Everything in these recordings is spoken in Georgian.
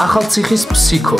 ახალციხის ფსიქო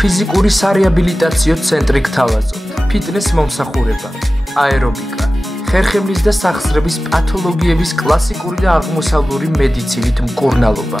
ფიზიკური სარეაბილიტაციო ცენტრი გთავაზობთ ფიტნეს მომსახურება აერობიკა ხერხემლის და სახსრების პათოლოგიების კლასიკური და აღმოსავლური მედიცინით მკურნალობა.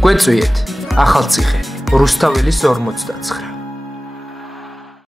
გვეწვიეთ ახალციხე რუსთაველის 59